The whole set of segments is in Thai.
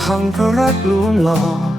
พังเพราะรักลวงหลอก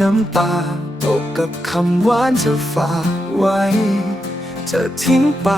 น้ำตาตกกับคำหวานจะฝากไว้จะทิ้งไป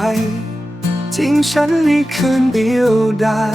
ทิ้งฉันในคืนเดียวได้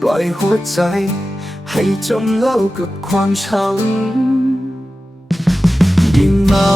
ปล่อยหัวใจ ให้จมเล่ากับความช้ำยิ่งเมา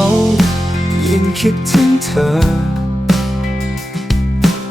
ยิ่งคิดถึงเธอ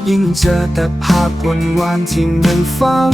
ยิ่งเจอแต่ภาพวันวานที่มันฝัง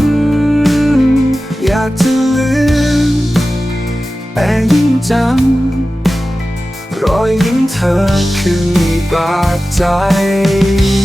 อยากจะลืมแต่ยิ่งจำรอยยิ้มเธอคือมีบาดใจ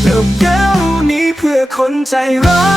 เลิกแก้วนี้เพื่อคนใจร้า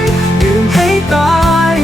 ยดื่มให้ตาย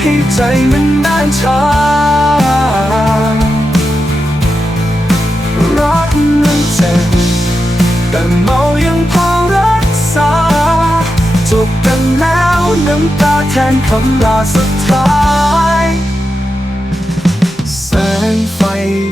ให้ใจมันน่านชารักมันเจ็บแต่เม นคำลาสุดท้ายแสงไฟ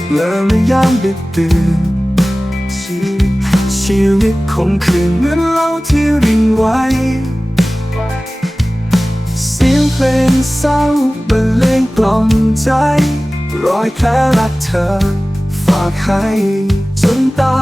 เบลอไม่ยามดึกดื่นชีชีวิตคงคืนเหมือนเล่าที่ริงไว้ เสียงเพลงเศร้าบรรเลงกล่อมใจ รอยแผลรักเธอ ฝากให้จนตา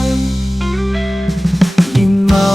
ยยิ่งเมา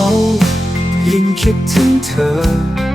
ยิ่งคิดถึงเธอ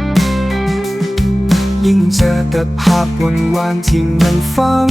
ยิ่งเจอแต่ภาพวันวานที่มันฝัง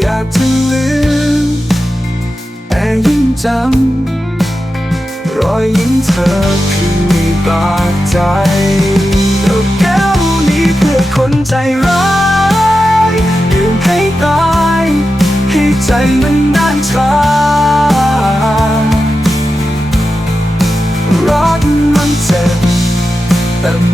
อยากจะลืมแต่ยิ่งจำรอยยิ้มเธอคือมีบาดใจ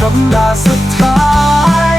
คำลาสุดท้าย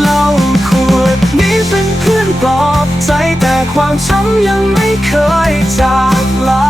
เล้าขวดนี้เป็นเพื่อนปลอบใจแต่ความช้ำยังไม่เคยจากลา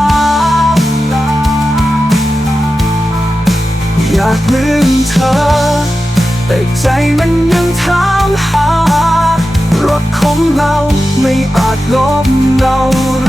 อยากลืมเธอ แต่ใจมันยังถามหารถของเราไม่อาจลบเรา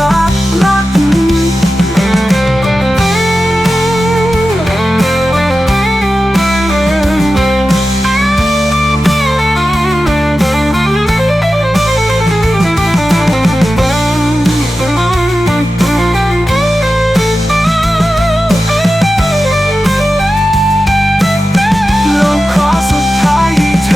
รักรัก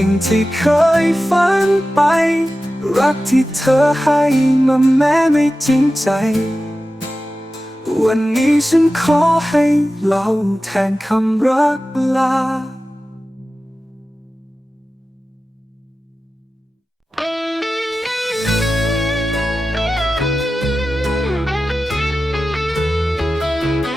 สิ่งที่เคยฝันไป รักที่เธอให้มาแม้ไม่จริงใจ วันนี้ฉันขอให้เราแทนคำรักลา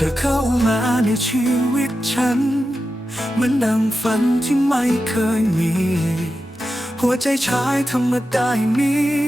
เธอเข้ามาในชีวิตฉัน เหมือนดังฝันที่ไม่เคยมี หัวใจชายธรรมดาอย่างนี้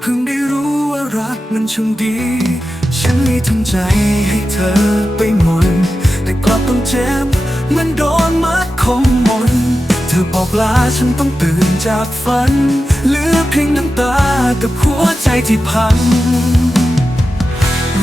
เพิ่งได้รู้ว่ารักมันช่างดี ฉันมีทั้งใจให้เธอไปหมดแต่กลับต้องเจ็บเหมือนโดนมัดคมมน เธอบอกลาฉันต้องตื่นจากฝันเหลือเพียงน้ำตากับหัวใจที่พัง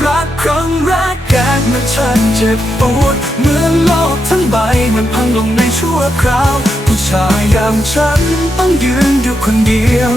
รักครั้งแรก แกมันฉันเจ็บปวดเหมือนโลกทั้งใบมันพังลงในชั่วคราว ผู้ชายอย่างฉันต้องยืนอยู่คนเดียว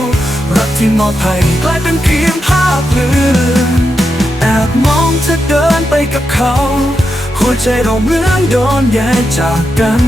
รักที่มอบให้กลายเป็นเพียงภาพเลือนแอบมองเธอเดินไปกับเขา หัวใจเราเหมือนโดนแยกจากกัน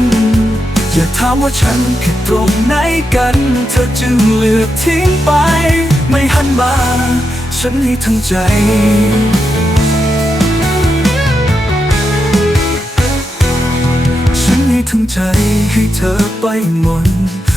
อย่าถามว่าฉันผิดตรงไหนกัน เธอจึงเลือกทิ้งไป ไม่หันมา ฉันให้ทั้งใจ ทั้งใจให้เธอไปหมด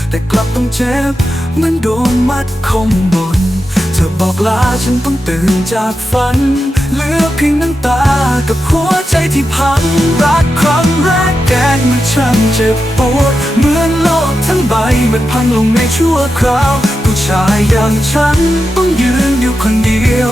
แต่กลับต้องเจ็บเหมือนโดนมัดคมบน เธอบอกลาฉันต้องตื่นจากฝัน เหลือเพียงน้ำตากับหัวใจที่พังรักครั้งแรกแกมันช่างเจ็บปวดเหมือนโลกทั้งใบมันพังลงในชั่วคราว ผู้ชายอย่างฉันต้องยืนอยู่คนเดียว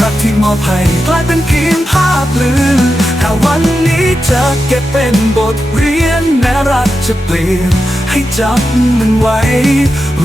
รักที่มอบให้กลายเป็นเพียงภาพลืมถ้าวันนี้จะเก็บเป็นบทเรียนแม้รักจะเปลี่ยน ให้จำมันไว้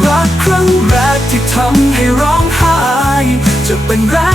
รักครั้งแรกที่ทำให้ร้องไห้ จะเป็นแรง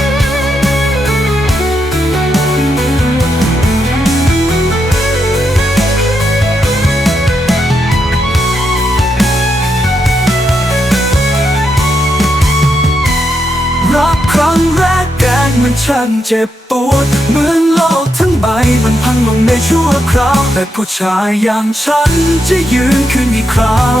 มันช่างเจ็บปวดเหมือนโลกทั้งใบมันพังลงในชั่วคราว แต่ผู้ชายอย่างฉันจะยืนขึ้นอีกคราว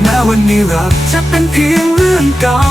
แม้วันนี้รักจะเป็นเพียงเรื่องเก่า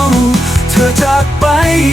เธอจากไป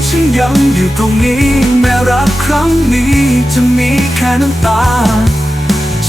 ฉันยังอยู่ตรงนี้ แม้รักครั้งนี้จะมีแค่น้ำตา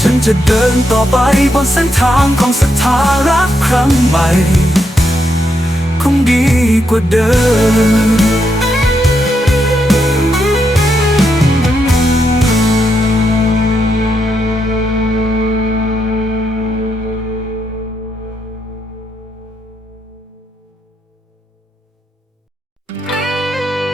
ฉันจะเดินต่อไปบนเส้นทางของศรัทธารักครั้งใหม่คงดีกว่าเดิม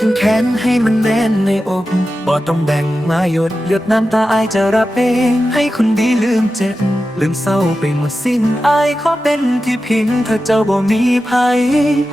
จ็บเป็นแขนให้มันแน่นในอกบ่ต้องแบ่งมาหยดเลือดน้ำตาอายจะรับเอง ให้คนดีลืมเจ็บ ลืมเศร้าไปหมดสิ้นอายขอเป็นที่พิงเธอเจ้าบ่มีภัย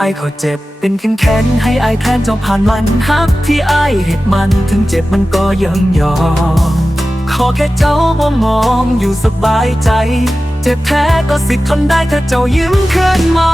อายขาเจ็บเป็นแขนแขนให้อายแทนเจ้าผ่านวันฮักที่อายเหตุมันถึงเจ็บมันก็ยังยอมขอแค่เจ้าบ่มองอยู่สบายใจ เจ็บแท้ก็สิทนทนได้ถ้าเจ้ายิ้มขึ้นมา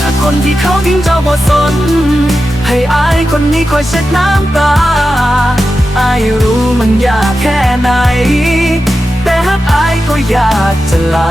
ถ้าคนที่เขาทิ้งเจ้าบ่สน ให้อายคนนี้คอยเช็ดน้ำตา อายรู้มันยากแค่ไหน แต่หากอายก็อยากจะลา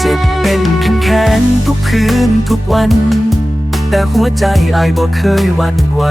เจ็บเป็นแขนแขนทุกคืนทุกวัน แต่หัวใจอายบ่เคยวันไหว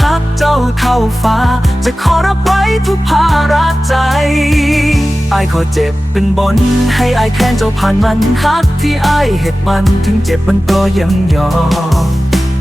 ฮักเจ้าเท่าฟ้า จะขอรับไว้ทุกภาระใจไอายขอเจ็บเป็นบน ให้อายแทนเจ้าผ่านมันฮักที่ไอเหตุมันถึงเจ็บมันก็ยังยอม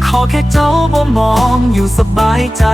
ขอแค่เจ้าบ่มองอยู่สบายใจ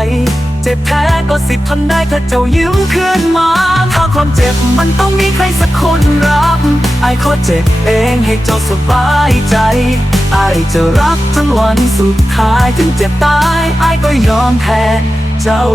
เจ็บแท้ก็สิทนทนได้ถ้าเจ้ายิ้มขึ้นมาถ้าความเจ็บมันต้องมีใครสักคนรับไอ้ขอเจ็บเองให้เจ้าสบายใจ ไอจะรักทั้งวันสุดท้ายถึงเจ็บตายไอก็ยอมแทนเจ้า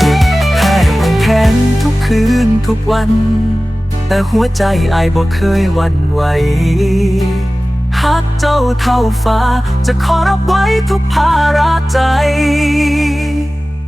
จิตแทนแทนทุกคืนทุกวัน แต่หัวใจไอายบ่เคยวันไหว ฮักเจ้าเท่าฟ้า จะขอรับไว้ทุกภาระใจ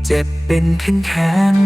เจ็บเป็นแขนแขน